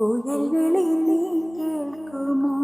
കുഴൽ വിളി നീ കേൾക്കുമോ?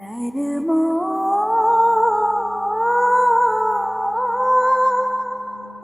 തരുമോ?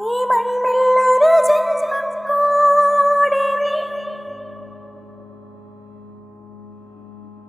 ഈ മണ്ണിലൊരു ജന്മം കൂടി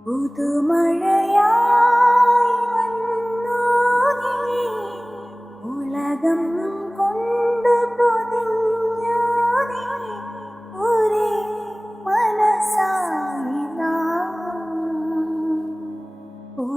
പുതുമഴയാ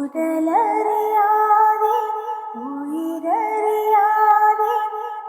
ഉടലറിയാതെ ഉയരറിയാതെ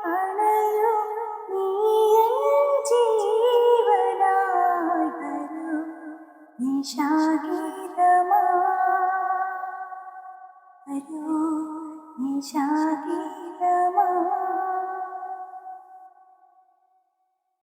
അണയു ജീവനായി തരൂ. നിശാഗീതമാ തരൂ. നിശാഗീതമാ